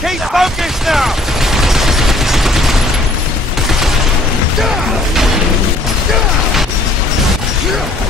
Keep focused now! Shut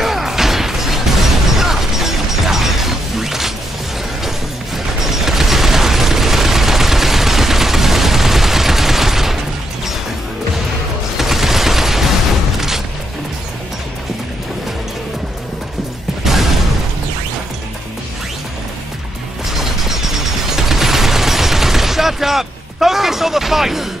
Focus on the fight!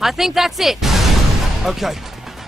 I think that's it. Okay,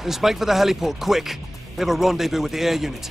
let's make for the heliport, quick. We have a rendezvous with the air unit.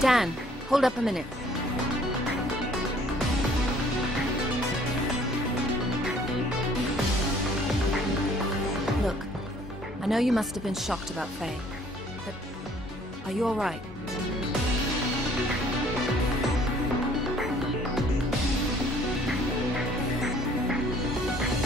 Dan, hold up a minute. Look, I know you must have been shocked about Faye, but are you alright?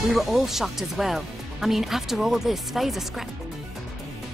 We were all shocked as well. I mean, after all this, Faye's a scrap.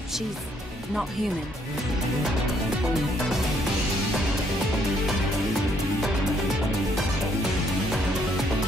She's not human.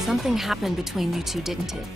Something happened between you two, didn't it?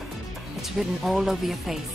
It's written all over your face.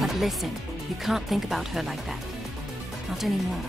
But listen, you can't think about her like that. Not anymore.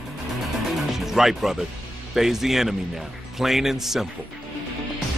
She's right, brother. Faye's the enemy now. Plain and simple.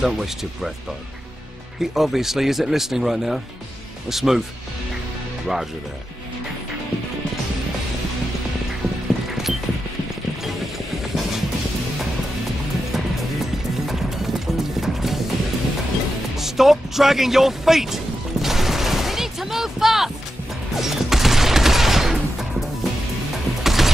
Don't waste your breath, Bo. He obviously isn't listening right now. Let's move. Roger that. Stop dragging your feet!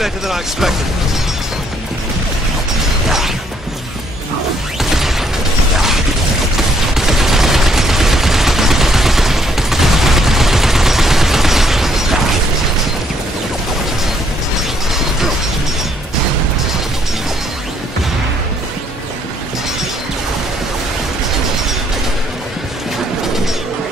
Better than I expected.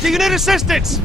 Do you need assistance?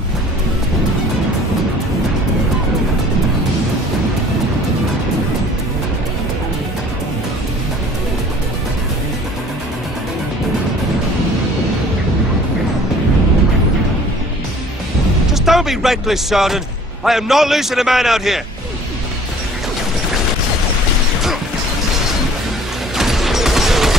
Just don't be reckless, Sergeant. I am not losing a man out here.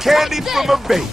Candy from a baby.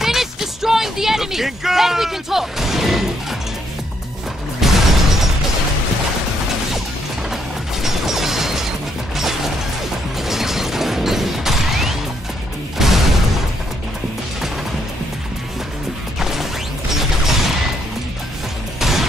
Finish destroying the enemy! Then we can talk!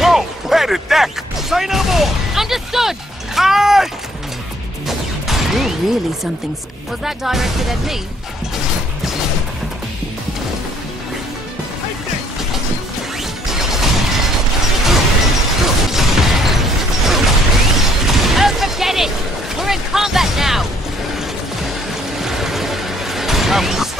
Whoa! Where the deck? Say no more! Understood! I... You're really something sp- Was that directed at me? Oh, forget it! We're in combat now!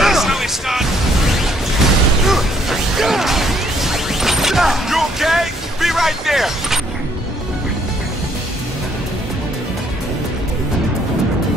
That's how it's done! You okay? Be right there.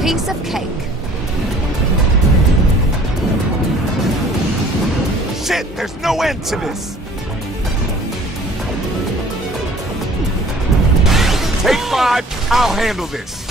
Piece of cake. Shit, there's no end to this! Take five, I'll handle this.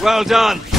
Well done.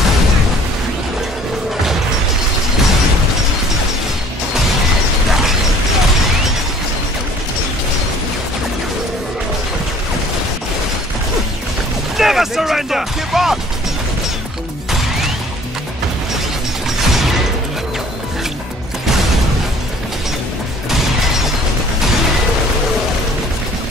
Surrender! Give up!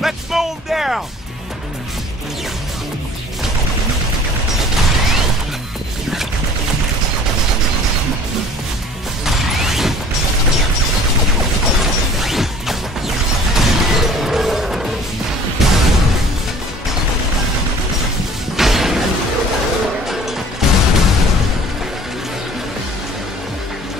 Let's him down!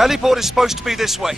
Heliport is supposed to be this way.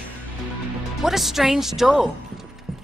What a strange door.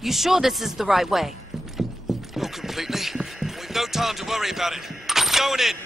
You sure this is the right way? Not completely. We've no time to worry about it. Going in.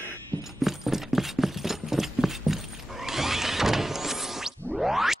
What?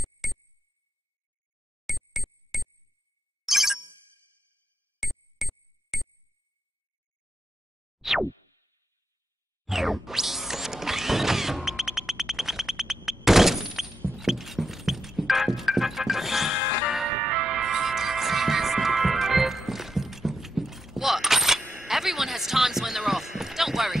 Everyone has times when they're off. Don't worry.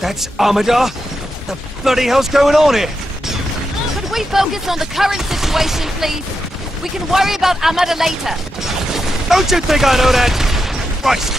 That's Amada? The bloody hell's going on here? Could we focus on the current situation, please? We can worry about Amada later. Don't you think I know that? Christ!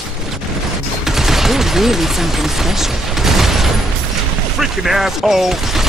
You're really something special. Freaking asshole!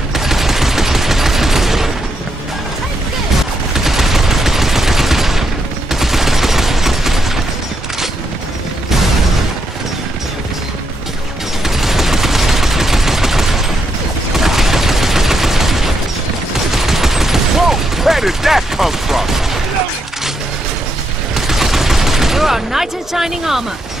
Shining armor.